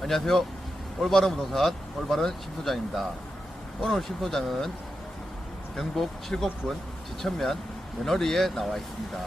안녕하세요. 올바른 부동산 올바른 심소장입니다. 오늘 심소장은 경북 칠곡군 지천면 며느리에 나와 있습니다.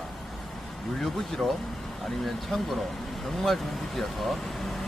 물류부지로 아니면 창고로 정말 좋은 부지여서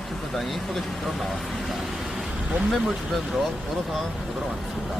심소장이 소개시키도록 나왔습니다. 원매물 주변으로 도로 상황 보도록 하겠습니다.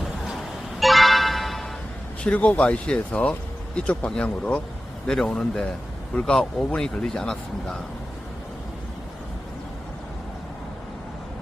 칠곡 IC에서 이쪽 방향으로 내려오는데 불과 5분이 걸리지 않았습니다.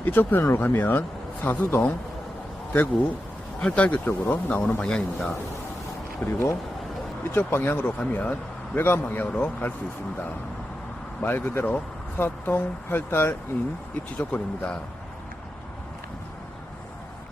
이쪽 편으로 가면 사수동, 대구, 팔달교 쪽으로 나오는 방향입니다. 그리고 이쪽 방향으로 가면 외관 방향으로 갈 수 있습니다. 말 그대로 사통 팔달인 입지 조건입니다.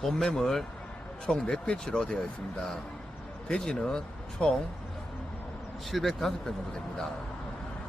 본매물 총 4필지로 되어 있습니다. 대지는 총 705평 정도 됩니다.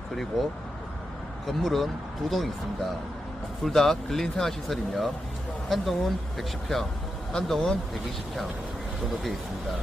그리고 건물은 두 동이 있습니다. 둘 다 근린 생활시설이며 한 동은 110평, 한 동은 120평 정도 되어 있습니다.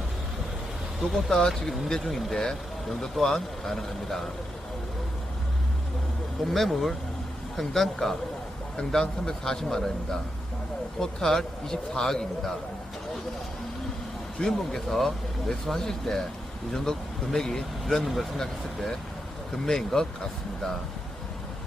두곳다 지금 임대 중인데 연도 또한 가능합니다. 본매물 평당가 평당 340만원입니다. 토탈 24억입니다. 주인분께서 매수하실 때 이 정도 금액이 들었는 걸 생각했을 때 금매인 것 같습니다.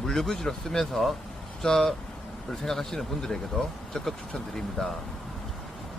물류부지로 쓰면서 투자를 생각하시는 분들에게도 적극 추천드립니다.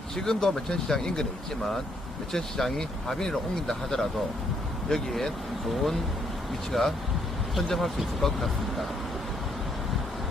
지금도 매천시장 인근에 있지만 매천시장이 하빈으로 옮긴다 하더라도 여기에 좋은 위치가 선점할 수 있을 것 같습니다.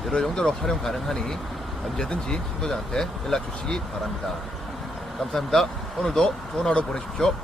여러 용도로 활용 가능하니 언제든지 신도자한테 연락 주시기 바랍니다. 감사합니다. 오늘도 좋은 하루 보내십시오.